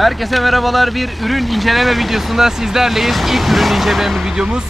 Herkese merhabalar. Bir ürün inceleme videosunda sizlerleyiz. İlk ürün inceleme videomuz.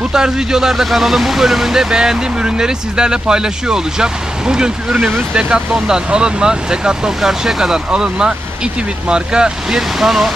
Bu tarz videolarda kanalın bu bölümünde beğendiğim ürünleri sizlerle paylaşıyor olacağım. Bugünkü ürünümüz Decathlon'dan alınma, Decathlon Karşıyaka'dan alınma Itivit marka bir kano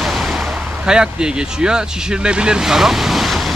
kayak diye geçiyor. Şişirilebilir kano.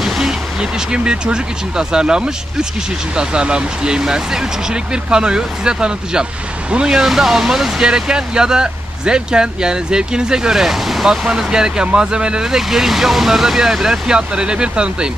İki yetişkin bir çocuk için tasarlanmış, üç kişi için tasarlanmış diyeyim ben size. Üç kişilik bir kanoyu size tanıtacağım. Bunun yanında almanız gereken ya da zevken yani zevkinize göre bakmanız gereken malzemelere de gelince onları da birer birer fiyatlarıyla bir tanıtayım.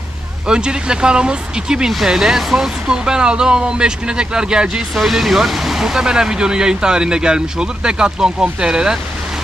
Öncelikle kanomuz 2000 TL. Son stoğu ben aldım ama 15 güne tekrar geleceği söyleniyor. Muhtemelen videonun yayın tarihinde gelmiş olur. Decathlon.com.tr'den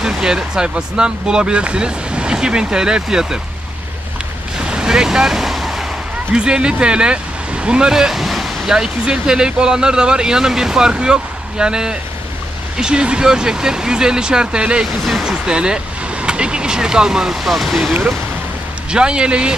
Türkiye sayfasından bulabilirsiniz. 2000 TL fiyatı. Kürekler 150 TL. Bunları ya 250 TL'lik olanları da var. İnanın bir farkı yok. Yani işinizi görecektir. 150'şer TL, ikisi 300 TL. İki kişilik almanızı tavsiye ediyorum. Can yeleği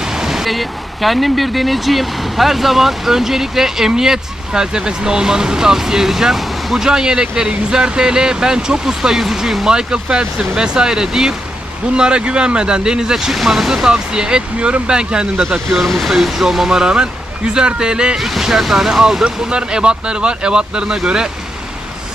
kendim bir denizciyim. Her zaman öncelikle emniyet felsefesinde olmanızı tavsiye edeceğim. Bu can yelekleri 100'er TL. Ben çok usta yüzücüyüm. Michael Phelps'im vesaire deyip bunlara güvenmeden denize çıkmanızı tavsiye etmiyorum. Ben kendim de takıyorum usta yüzücü olmama rağmen. 100'er TL ikişer tane aldım. Bunların ebatları var. Ebatlarına göre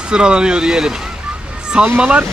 sıralanıyor diyelim. Salmalar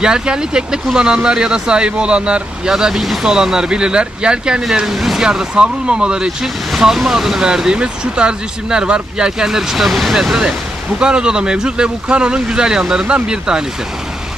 Yelkenli tekne kullananlar ya da sahibi olanlar ya da bilgisi olanlar bilirler. Yelkenlilerin rüzgarda savrulmamaları için salma adını verdiğimiz şu tarz cisimler var. Yelkenler işte bu bir metre de. Bu kanoda da mevcut ve bu kanonun güzel yanlarından bir tanesi.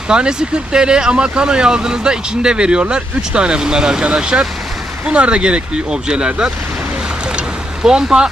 Tanesi 40 TL ama kanoyu aldığınızda içinde veriyorlar. 3 tane bunlar arkadaşlar. Bunlar da gerekli objelerden. Pompa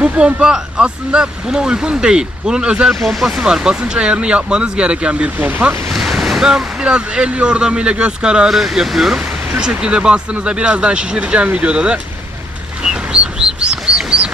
bu pompa aslında buna uygun değil. Bunun özel pompası var. Basınç ayarını yapmanız gereken bir pompa. Ben biraz el yordamıyla göz kararı yapıyorum. Şu şekilde bastığınızda birazdan şişireceğim videoda da.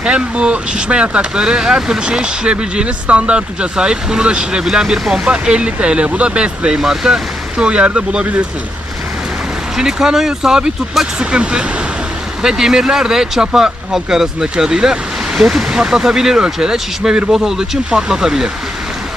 Hem bu şişme yatakları her türlü şeyi şişirebileceğiniz standart uca sahip. Bunu da şişirebilen bir pompa 50 TL. Bu da Best Ray marka. Çoğu yerde bulabilirsiniz. Şimdi kanoyu sabit tutmak sıkıntı. Ve demirler de çapa halk arasındaki adıyla botu patlatabilir ölçüde. Şişme bir bot olduğu için patlatabilir.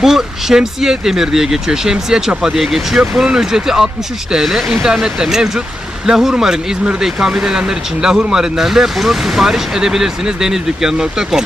Bu şemsiye demir diye geçiyor. Şemsiye çapa diye geçiyor. Bunun ücreti 63 TL. İnternette mevcut. Lahur Marin İzmir'de ikamet edenler için Lahur Marin'den de bunu sipariş edebilirsiniz denizdükkanı.com.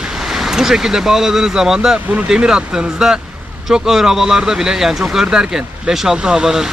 Bu şekilde bağladığınız zaman da bunu demir attığınızda çok ağır havalarda bile yani çok ağır derken 5-6 havanın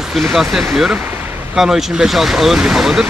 üstünü kastetmiyorum. Kano için 5-6 ağır bir havadır.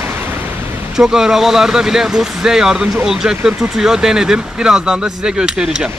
Çok ağır havalarda bile bu size yardımcı olacaktır. Tutuyor, denedim. Birazdan da size göstereceğim.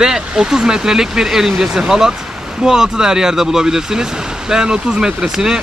Ve 30 metrelik bir el incesi halat. Bu halatı da her yerde bulabilirsiniz. Ben 30 metresini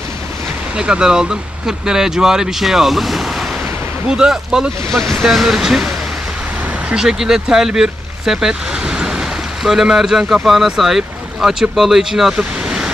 ne kadar aldım? 40 liraya civarı bir şeye aldım. Bu da balık tutmak isteyenler için şu şekilde tel bir sepet. Böyle mercan kapağına sahip. Açıp balığı içine atıp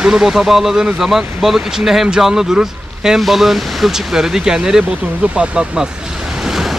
bunu bota bağladığınız zaman balık içinde hem canlı durur hem balığın kılçıkları, dikenleri botunuzu patlatmaz.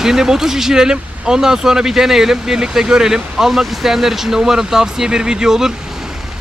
Şimdi botu şişirelim. Ondan sonra bir deneyelim. Birlikte görelim. Almak isteyenler için de umarım tavsiye bir video olur.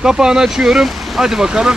Kapağını açıyorum. Hadi bakalım.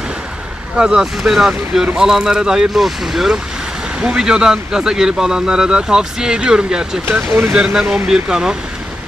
Kazasız belasız diyorum. Alanlara da hayırlı olsun diyorum. Bu videodan gaza gelip alanlara da tavsiye ediyorum gerçekten. 10 üzerinden 11 kano.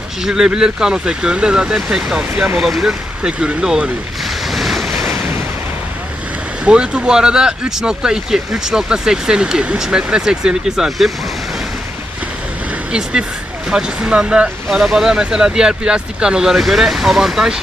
Şişirilebilir kano sektöründe zaten tek tavsiyem olabilir. Tek üründe olabilir. Boyutu bu arada 3.2, 3.82, 3 metre 82 santim. İstif açısından da arabada mesela diğer plastik kanolara göre avantaj.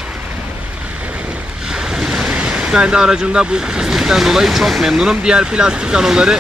Ben de aracımda bu istiften dolayı çok memnunum. Diğer plastik kanoları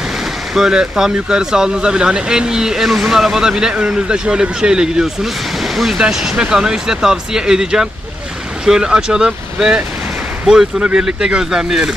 böyle tam yukarısı aldığınızda bile hani en iyi en uzun arabada bile önünüzde şöyle bir şeyle gidiyorsunuz. Bu yüzden şişme kanoyu size tavsiye edeceğim. Şöyle açalım ve boyutunu birlikte gözlemleyelim.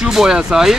Şu boya sahip.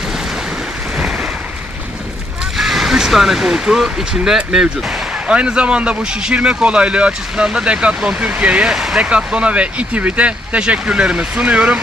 3 tane koltuğu içinde mevcut. Aynı zamanda bu şişirme kolaylığı açısından da Decathlon Türkiye'ye, Decathlon'a ve Itivit'e teşekkürlerimi sunuyorum.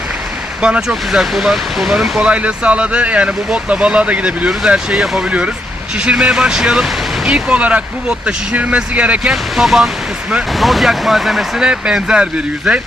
Bana çok güzel kullan kullanım kolaylığı sağladı. Yani bu botla balığa da gidebiliyoruz, her şeyi yapabiliyoruz. Şişirmeye başlayalım. İlk olarak bu botta şişirilmesi gereken taban kısmı Zodiac malzemesine benzer bir yüzey.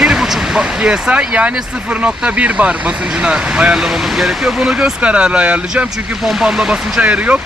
1.5 psi yani 0.1 bar basıncına ayarlamamız gerekiyor. Bunu göz kararı ayarlayacağım çünkü pompamda basınç ayarı yok.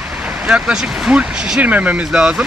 Yaklaşık full şişirmememiz lazım.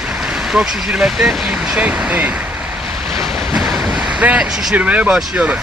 Çok şişirmek de iyi bir şey değil. ve şişirmeye başlayalım.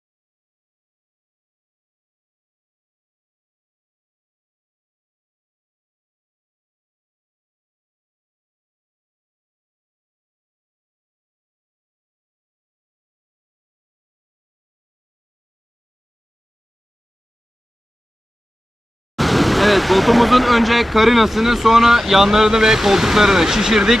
Evet botumuzun önce karinasını sonra yanlarını ve koltuklarını şişirdik.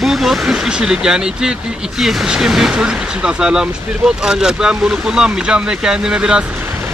Bu bot 3 kişilik yani 2 iki yetişkin bir çocuk için tasarlanmış bir bot ancak ben bunu kullanmayacağım ve kendime biraz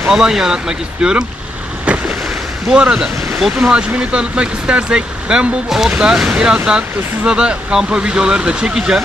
alan yaratmak istiyorum. Bu arada botun hacmini tanıtmak istersek ben bu botla birazdan Issıza'da kampa videoları da çekeceğim.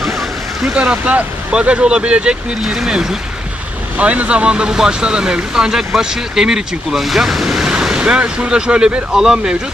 Şu tarafta bagaj olabilecek bir yeri mevcut. Aynı zamanda bu başta da mevcut ancak başı demir için kullanacağım. Ve şurada şöyle bir alan mevcut.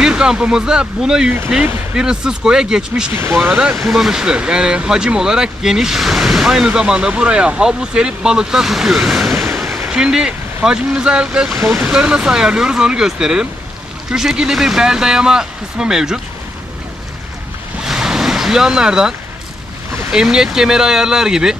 Bir kampımızda buna yükleyip bir ıssız koya geçmiştik bu arada. Kullanışlı. Yani hacim olarak geniş. Aynı zamanda buraya havlu serip balıkta tutuyoruz. Şimdi hacmimizi ayarladık. Koltukları nasıl ayarlıyoruz onu gösterelim. Şu şekilde bir bel dayama kısmı mevcut. Şu yanlardan emniyet kemeri ayarlar gibi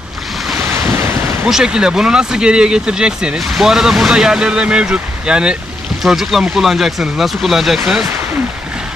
bu şekilde bunu nasıl geriye getirecekseniz bu arada burada yerleri de mevcut yani çocukla mı kullanacaksınız? Nasıl kullanacaksınız?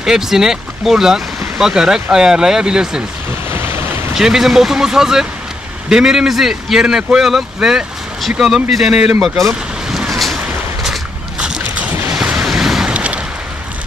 Hepsini buradan bakarak ayarlayabilirsiniz. Şimdi bizim botumuz hazır. Demirimizi yerine koyalım ve çıkalım bir deneyelim bakalım.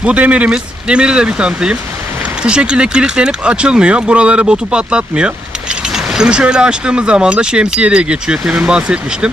Bu demirimiz demiri de bir tanıtayım. Şu şekilde kilitlenip açılmıyor. Buraları botu patlatmıyor. Şunu şöyle açtığımız zaman da şemsiye diye geçiyor. Temin bahsetmiştim.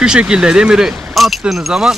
Şu şekilde demiri attığınız zaman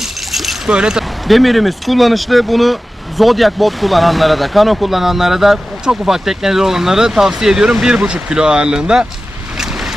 böyle demirimiz kullanışlı. Bunu Zodiac bot kullananlara da, kano kullananlara da, çok ufak tekneleri olanlara tavsiye ediyorum. 1,5 kilo ağırlığında.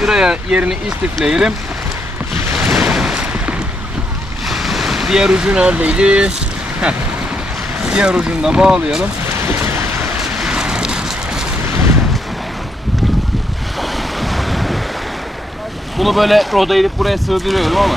Şuraya yerini istifleyelim. Diğer ucu neredeydi? Heh. Diğer ucunu da bağlayalım. Bunu böyle roda edip buraya sığdırıyorum ama.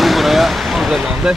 Bu buraya hazırlandı.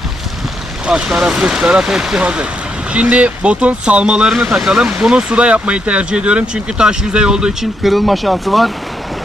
Baş taraf, dış taraf hepsi hazır. Şimdi botun salmalarını takalım. Bunu suda yapmayı tercih ediyorum. Çünkü taş yüzey olduğu için kırılma şansı var.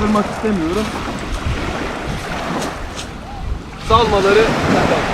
Kırmak istemiyorum salmaları takalım.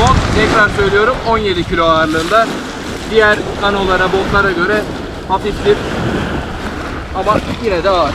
Bot tekrar söylüyorum 17 kilo ağırlığında. Diğer kanolara, botlara göre hafiftir. Ama yine de ağır.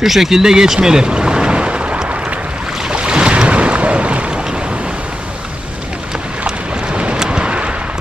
Şu şekilde geçmeli.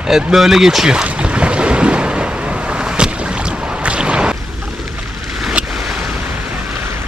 Evet böyle geçiyor.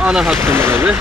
ana hattımızı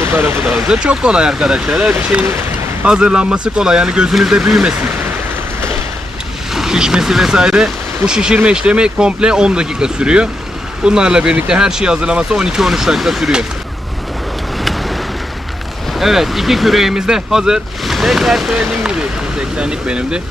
bu tarafı da hazır. Çok kolay arkadaşlar. Her bir şeyin hazırlanması kolay. Yani gözünüzde büyümesin. Şişmesi vesaire. Bu şişirme işlemi komple 10 dakika sürüyor. Bunlarla birlikte her şeyi hazırlaması 12-13 dakika sürüyor. Evet, iki küreğimiz de hazır. Tekrar söylediğim gibi 80'lik benimdi.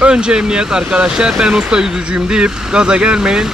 Önce emniyet arkadaşlar. Ben usta yüzücüyüm deyip gaza gelmeyin.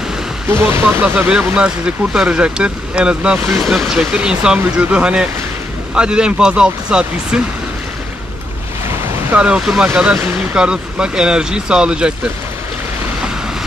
Bu bot patlasa bile bunlar sizi kurtaracaktır. En azından su üstüne tutacaktır. İnsan vücudu hani hadi de en fazla 6 saat yüzsün. Kare oturmak kadar sizi yukarıda tutmak enerjiyi sağlayacaktır.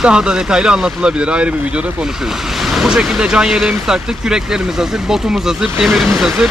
Daha da detaylı anlatılabilir. Ayrı bir videoda konuşuruz. Bu şekilde can yeleğimizi taktık. Küreklerimiz hazır. Botumuz hazır. Demirimiz hazır.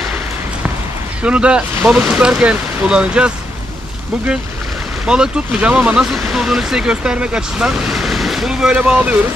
Şunu da balık tutarken kullanacağız. Bugün balık tutmayacağım ama nasıl tutulduğunu size göstermek açısından bunu böyle bağlıyoruz.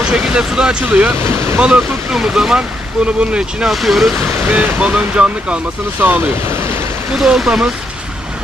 Bu şekilde suda açılıyor. Balığı tuttuğumuz zaman bunu bunun içine atıyoruz ve balığın canlı kalmasını sağlıyor. Bu da oltamız.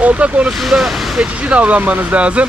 Olta konusunda seçici davranmanız lazım.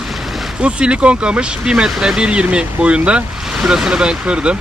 Bu silikon kamış 1 metre 1.20 boyunda. Şurasını ben kırdım.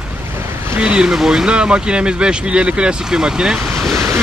1.20 boyunda. Makinemiz 5 bilyeli klasik bir makine.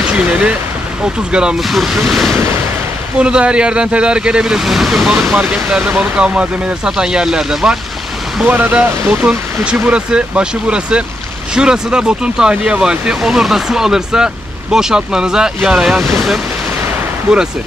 3 iğneli 30 gramlık kurşun. Bunu da her yerden tedarik edebilirsiniz. Bütün balık marketlerde balık av malzemeleri satan yerlerde var. Bu arada botun kıçı burası, başı burası. Şurası da botun tahliye valfi. Olur da su alırsa boşaltmanıza yarayan kısım burası.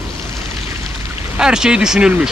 Her şey düşünülmüş.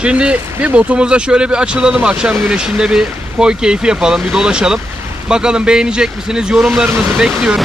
Şimdi bir botumuzda şöyle bir açılalım akşam güneşinde bir koy keyfi yapalım, bir dolaşalım. Bakalım beğenecek misiniz? Yorumlarınızı bekliyorum.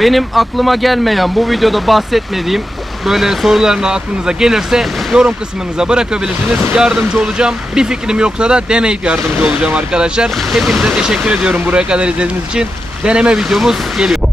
Benim aklıma gelmeyen bu videoda bahsetmediğim böyle sorularına aklınıza gelirse yorum kısmınıza bırakabilirsiniz. Yardımcı olacağım. Bir fikrim yoksa da deneyip yardımcı olacağım arkadaşlar. Hepinize teşekkür ediyorum buraya kadar izlediğiniz için. Deneme videomuz geliyor.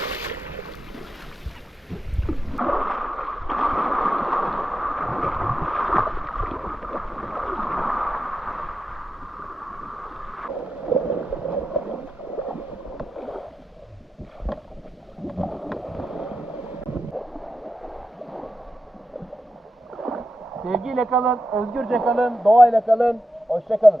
Sevgiyle kalın, özgürce kalın, doğayla kalın. Hoşça kalın.